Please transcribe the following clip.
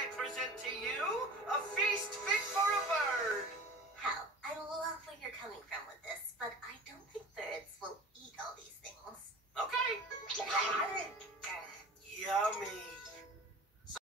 I present to you